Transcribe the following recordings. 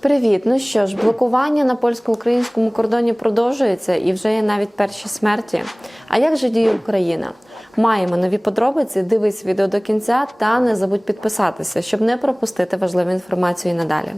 Привіт! Ну що ж, блокування на польсько-українському кордоні продовжується і вже є навіть перші смерті. А як же діє Україна? Маємо нові подробиці. Дивись відео до кінця та не забудь підписатися, щоб не пропустити важливу інформацію і надалі.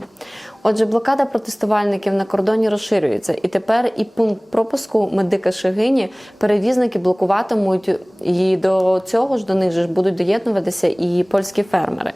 Отже, блокада протестувальників на кордоні розширюється, і тепер і пункт пропуску медика Шигині перевізники блокуватимуть і до цього ж до них ж будуть доєднуватися і польські фермери.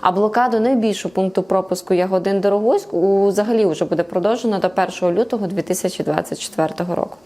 А блокаду найбільшого пункту пропуску Ягодин Дорогуськ взагалі вже буде продовжено до 1 лютого 2024 року.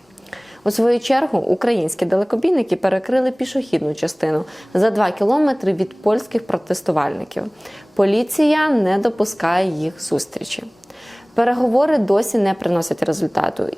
У свою чергу українські далекобійники перекрили пішохідну частину за 2 кілометри від польських протестувальників. Поліція не допускає їх зустрічі. Переговори досі не приносять результату.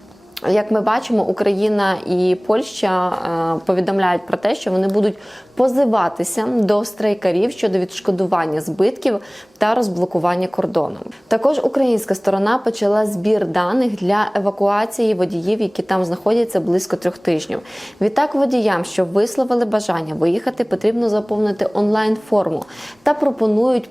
Як ми бачимо, Україна і Польща е, повідомляють про те, що вони будуть позиватися до страйкарів щодо відшкодування збитків та розблокування кордону. Також українська сторона почала збір даних для евакуації водіїв, які там знаходяться близько трьох тижнів. Відтак, водіям, що висловили бажання виїхати, потрібно заповнити онлайн форму та пропонують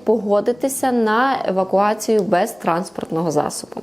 погодитися на евакуацію без транспортного засобу.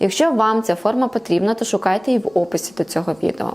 Якщо вам ця форма потрібна, то шукайте її в описі до цього відео.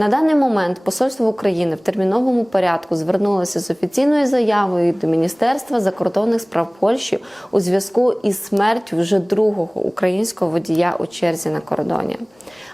На даний момент Посольство України в терміновому порядку звернулося з офіційною заявою до Міністерства закордонних справ Польщі у зв'язку із смертю вже другого українського водія у черзі на кордоні.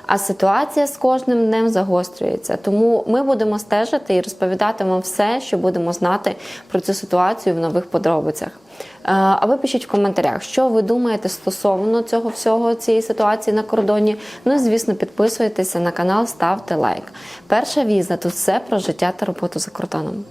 А ситуація з кожним днем загострюється. Тому ми будемо стежити і розповідати вам все, що будемо знати про цю ситуацію в нових подробицях. Е, А ви пишіть в коментарях, що ви думаєте стосовно цього всього цієї ситуації на кордоні. Ну і звісно, підписуйтеся на канал, ставте лайк. Перша віза тут все про життя та роботу за кордоном.